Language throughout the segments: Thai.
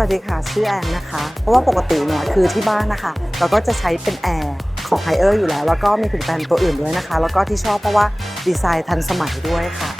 วัสดีค่ะ ชื่อแอนนะคะ เพราะว่าปกติเนี่ยคือที่บ้านนะคะเราก็จะใช้เป็นแอร์ของไฮเออร์อยู่แล้ว แล้วก็มีผลิตภัณฑ์ตัวอื่นด้วยนะคะ แล้วก็ที่ชอบเพราะว่าดีไซน์ทันสมัยด้วยค่ะ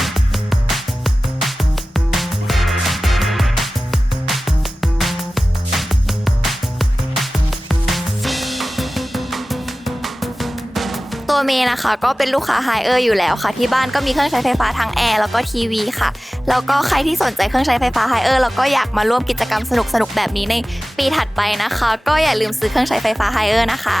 ตัวเมย์นะคะ ก็เป็นลูกค้าไฮเออร์อยู่แล้วค่ะ ที่บ้านก็มีเครื่องใช้ไฟฟ้าทั้งแอร์แล้วก็ทีวีค่ะ แล้วก็ใครที่สนใจเครื่องใช้ไฟฟ้าไฮเออร์แล้วก็อยากมาร่วมกิจกรรมสนุกๆแบบนี้ในปีถัดไปนะคะ ก็อย่าลืมซื้อเครื่องใช้ไฟฟ้าไฮเออร์นะคะ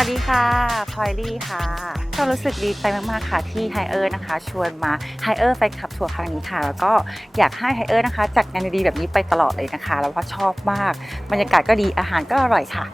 วัสดีค่ะพลอยลี่ค่ะก็รู้สึกดีใจมาก ๆ ค่ะ ที่ไฮเออร์นะคะ ชวนมาไฮเออร์แฟนคลับทัวร์ครั้งนี้ค่ะ แล้วก็อยากให้ไฮเออร์นะคะ จัดงานดีๆแบบนี้ไปตลอดเลยนะคะ แล้วว่าชอบมาก บรรยากาศก็ดีอาหารก็อร่อยค่ะ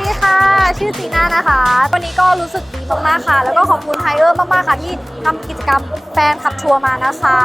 ดีค่ะ ชื่อจีน่านะคะ วันนี้ก็รู้สึกดีมากๆค่ะ แล้วก็ขอบคุณไฮเออร์มากๆค่ะ ที่ทำกิจกรรมแฟนขับทัวร์มานะคะ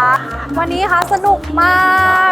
วันนี้ค่ะสนุกมา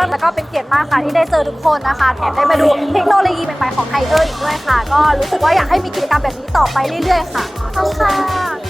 ก แล้วก็เป็นเกียรติมากค่ะที่ได้เจอทุกคนนะคะแถมได้มาดูเทคโนโลยีใหม่ๆของไฮเออร์อีกด้วยค่ะ ก็รู้สึกว่าอยากให้มีกิจกรรมแบบนี้ต่อไปเรื่อยๆ ค่ะขอบคุณค่ะ